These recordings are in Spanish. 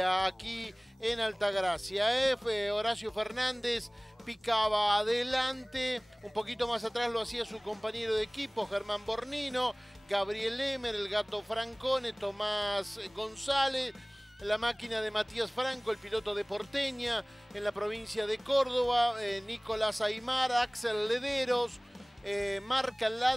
aquí en Altagracia. ¿eh? Horacio Fernández picaba adelante, un poquito más atrás lo hacía su compañero de equipo, Germán Bornino, Gabriel Emer, el gato Francone, Tomás González, la máquina de Matías Franco, el piloto de Porteña, en la provincia de Córdoba, eh, Nicolás Aymar, Axel Lederos, eh, marca la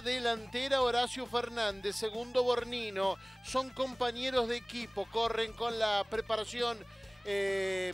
delantera Horacio Fernández, segundo Bornino, son compañeros de equipo, corren con la preparación. Eh,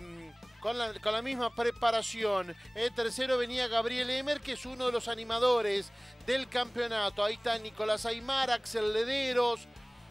con la, misma preparación. El tercero venía Gabriel Emer, que es uno de los animadores del campeonato. Ahí está Nicolás Aymar, Axel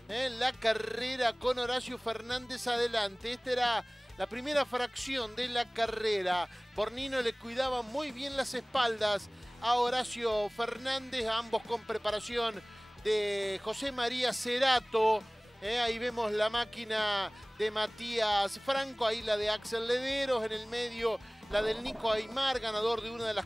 la carrera con Horacio Fernández adelante. Esta era la primera fracción de la carrera. Bornino le cuidaba muy bien las espaldas a Horacio Fernández, ambos con preparación de José María Cerato. Eh, ahí vemos la máquina de Matías Franco, ahí la de Axel Lederos, en el medio la del Nico Aymar, ganador de una de las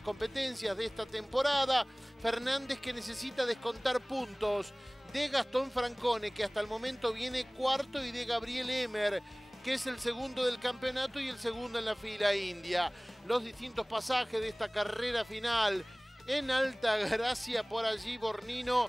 competencias de esta temporada. Fernández que necesita descontar puntos de Gastón Francone, que hasta el momento viene cuarto, y de Gabriel Emer, que es el segundo del campeonato y el segundo en la fila india. Los distintos pasajes de esta carrera final en Alta Gracia, por allí Bornino,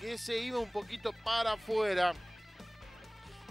que se iba un poquito para afuera.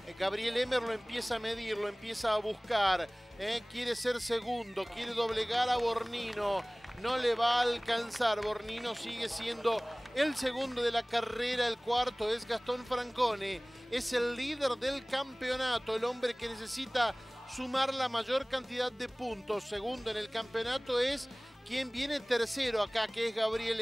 Eh, Gabriel Emer lo empieza a medir, lo empieza a buscar. Eh, quiere ser segundo, quiere doblegar a Bornino. No le va a alcanzar. Bornino sigue siendo el segundo de la carrera. El cuarto es Gastón Francone. Es el líder del campeonato. El hombre que necesita sumar la mayor cantidad de puntos. Segundo en el campeonato es quien viene tercero acá, que es Gabriel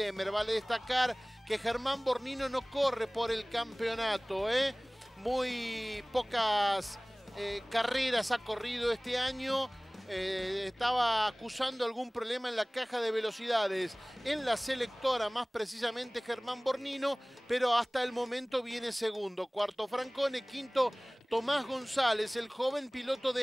Emer. Vale destacar que Germán Bornino no corre por el campeonato. ¿eh? muy pocas eh, carreras ha corrido este año. Eh, estaba acusando algún problema en la caja de velocidades en la selectora, más precisamente Germán Bornino, pero hasta el momento viene segundo. Cuarto Francone, quinto Tomás González, el joven piloto de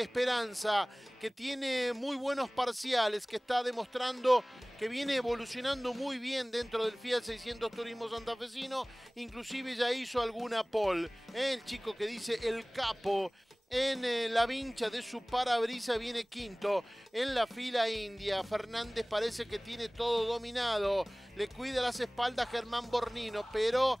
Esperanza, que tiene muy buenos parciales, que está demostrando que viene evolucionando muy bien dentro del Fiat 600 Turismo Santafesino, inclusive ya hizo alguna pole. El chico que dice el capo en eh, la vincha de su parabrisa viene quinto en la fila india. Fernández parece que tiene todo dominado. Le cuida las espaldas Germán Bornino, pero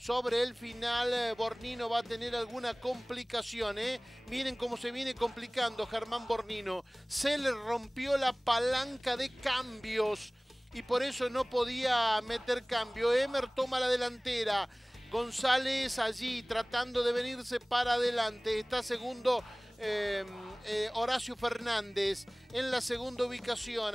sobre el final eh, Bornino va a tener alguna complicación. ¿eh? Miren cómo se viene complicando Germán Bornino. Se le rompió la palanca de cambios y por eso no podía meter cambio. Emer toma la delantera. González allí tratando de venirse para adelante. Está segundo em, eh, Horacio Fernández en la segunda ubicación.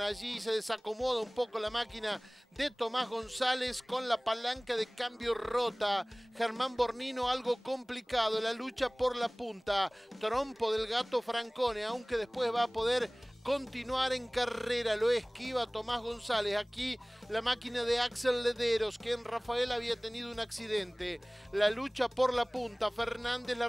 Allí se desacomoda un poco la máquina de Tomás González con la palanca de cambio rota. Germán Bornino algo complicado. La lucha por la punta. Trompo del gato Francone, aunque después va a poder continuar en carrera. Lo esquiva Tomás González. Aquí la máquina de Axel Lederos, que en Rafael había tenido un accidente. La lucha por la punta. Fernández la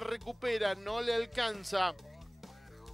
recupera. No le alcanza.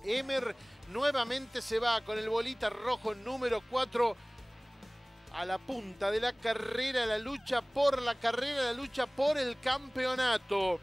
Emer nuevamente se va con el bolita rojo número 4 a la punta de la carrera, la lucha por la carrera, la lucha por el campeonato.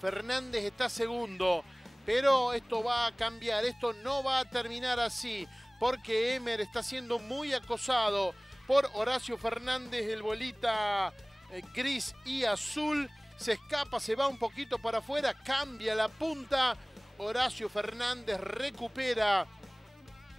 Fernández está segundo. Pero esto va a cambiar, esto no va a terminar así, porque Emer está siendo muy acosado por Horacio Fernández, el bolita eh, gris y azul. Se escapa, se va un poquito para afuera, cambia la punta. Horacio Fernández recupera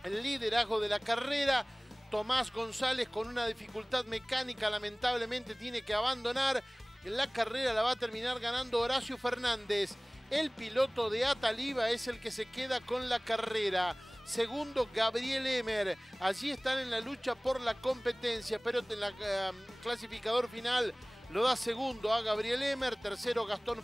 el liderazgo de la carrera. Tomás González con una dificultad mecánica lamentablemente tiene que abandonar. La carrera la va a terminar ganando Horacio Fernández. El piloto de Ataliba es el que se queda con la carrera. Segundo, Gabriel Emer. Allí están en la lucha por la competencia, pero en el eh, clasificador final lo da segundo a Gabriel Emer. Tercero, Gastón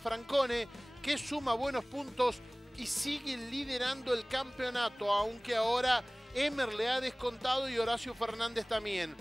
Francone, que suma buenos puntos y sigue liderando el campeonato, aunque ahora Emer le ha descontado y Horacio Fernández también.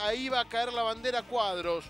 Ahí va a caer la bandera cuadros.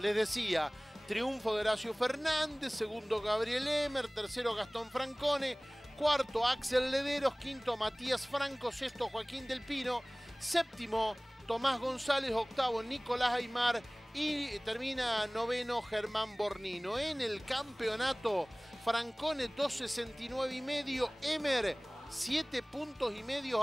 Les decía, Triunfo de Horacio Fernández, segundo Gabriel Emer, tercero Gastón Francone, cuarto Axel Lederos, quinto Matías Franco, sexto Joaquín del Pino, séptimo Tomás González, octavo Nicolás Aymar y termina noveno Germán Bornino. En el campeonato Francone 2.69 y medio. Emer 7 puntos y medio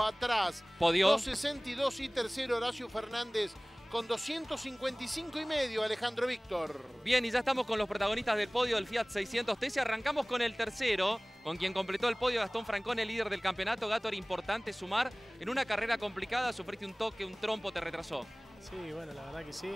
atrás. Podio. 2.62 y tercero Horacio Fernández con 255 y medio Alejandro Víctor. Bien, y ya estamos con los protagonistas del podio del Fiat 600 TC. Arrancamos con el tercero, con quien completó el podio Gastón Francone, líder del campeonato. Gato, era importante sumar. En una carrera complicada sufriste un toque, un trompo, te retrasó. Sí, bueno, la verdad que sí.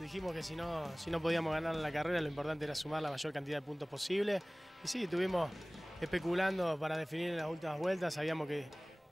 Dijimos que si no, si no podíamos ganar la carrera, lo importante era sumar la mayor cantidad de puntos posible. Y sí, estuvimos especulando para definir en las últimas vueltas. Sabíamos que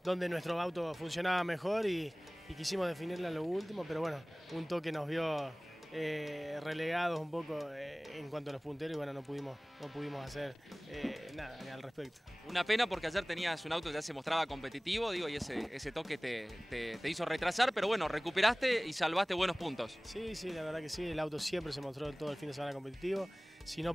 donde nuestro auto funcionaba mejor y, y quisimos definirla en lo último, pero bueno, un toque nos vio eh, relegados un poco eh, en cuanto a los punteros y bueno, no pudimos, no pudimos hacer eh, nada al respecto. Una pena porque ayer tenías un auto que ya se mostraba competitivo, digo, y ese, ese toque te, te, te hizo retrasar, pero bueno, recuperaste y salvaste buenos puntos. Sí, sí, la verdad que sí, el auto siempre se mostró todo el fin de semana competitivo. Si no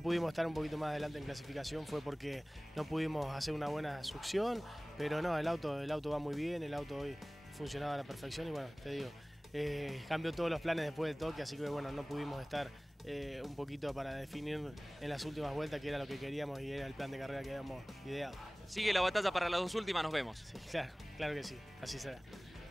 pudimos estar un poquito más adelante en clasificación fue porque no pudimos hacer una buena succión, pero no, el auto, el auto va muy bien, el auto hoy funcionaba a la perfección y bueno, te digo, eh, cambió todos los planes después del toque, así que bueno, no pudimos estar eh, un poquito para definir en las últimas vueltas que era lo que queríamos y era el plan de carrera que habíamos ideado. Sigue la batalla para las dos últimas, nos vemos. Sí, claro, claro que sí, así será.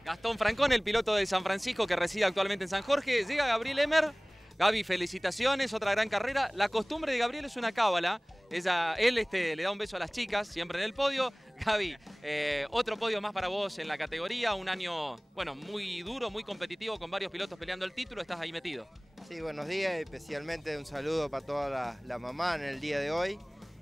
Gastón Francón, el piloto de San Francisco que reside actualmente en San Jorge. Llega Gabriel Emer. Gaby, felicitaciones, otra gran carrera. La costumbre de Gabriel es una cábala. Ella, él este, le da un beso a las chicas, siempre en el podio. Gaby, eh, otro podio más para vos en la categoría. Un año, bueno, muy duro, muy competitivo, con varios pilotos peleando el título. Estás ahí metido. Sí, buenos días, especialmente un saludo para toda la, la mamá en el día de hoy.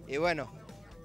Y bueno,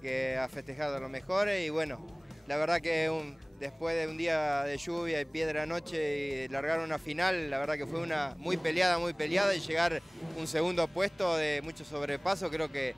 que ha festejado lo mejor y bueno, la verdad que un, después de un día de lluvia y piedra anoche y largar una final, la verdad que fue una muy peleada, muy peleada y llegar un segundo puesto de mucho sobrepaso, creo que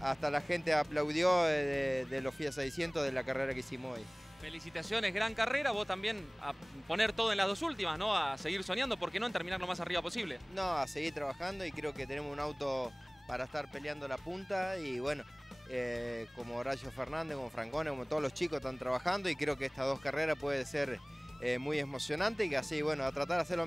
hasta la gente aplaudió de, de los FIA 600 de la carrera que hicimos hoy. Felicitaciones, gran carrera. Vos también a poner todo en las dos últimas, ¿no? A seguir soñando, ¿por qué no en terminar lo más arriba posible? No, a seguir trabajando y creo que tenemos un auto para estar peleando la punta y bueno, eh, como Horacio Fernández, como Francone, como todos los chicos están trabajando y creo que estas dos carreras puede ser eh, muy emocionante y así, bueno, a tratar de hacerlo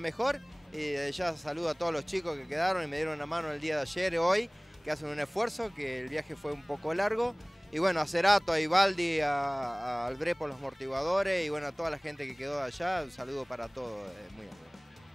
mejor y ya saludo a todos los chicos que quedaron y me dieron una mano el día de ayer y hoy, que hacen un esfuerzo, que el viaje fue un poco largo y bueno, a Cerato, a Ibaldi, a, a por los amortiguadores y bueno, a toda la gente que quedó allá, un saludo para todos, eh, muy amable.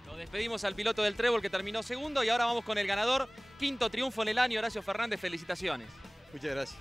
Lo despedimos al piloto del Trébol que terminó segundo y ahora vamos con el ganador. Quinto triunfo en el año, Horacio Fernández, felicitaciones. Muchas gracias.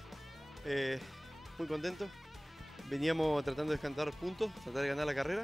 Eh, muy contento. Veníamos tratando de descantar puntos, tratar de ganar la carrera.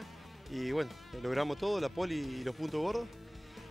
Y bueno, logramos todo, la poli y los puntos gordos.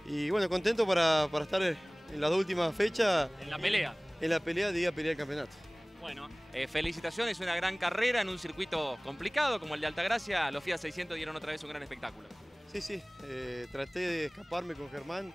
Y bueno, contento para, para estar en las dos últimas fechas. En la pelea. En la pelea de ir a pelear el campeonato. Bueno, eh, felicitaciones, una gran carrera en un circuito complicado como el de Altagracia. Los FIA 600 dieron otra vez un gran espectáculo. Sí, sí, eh, traté de escaparme con Germán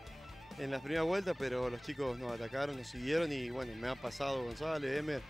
en las primeras vueltas, pero los chicos nos atacaron, nos siguieron y bueno, me ha pasado González, Emer.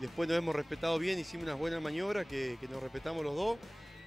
Después nos hemos respetado bien, hicimos unas buenas maniobras que, nos respetamos los dos.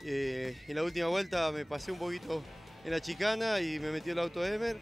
Eh, en la última vuelta me pasé un poquito en la chicana y me metió el auto Emer.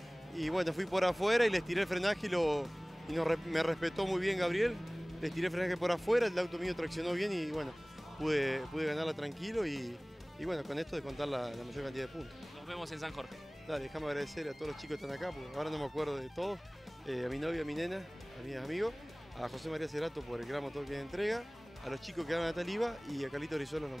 Y bueno, fui por afuera y les tiré el frenaje y, lo, y nos, me respetó muy bien Gabriel. Les tiré el frenaje por afuera, el auto mío traccionó bien y bueno, pude, pude ganarla tranquilo y, bueno, con esto de contar la mayor cantidad de puntos. Nos vemos en San Jorge. Dale, déjame agradecer a todos los chicos que están acá, porque ahora no me acuerdo de todos. Eh, a mi novia, a mi nena, a mis amigos, a José María Cerato por el gran motor que entrega, a los chicos que van a Taliba y a Carlito Brizuela en los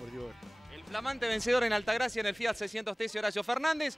amortiguadores. El flamante vencedor en Altagracia en el Fiat 600 TC Horacio Fernández.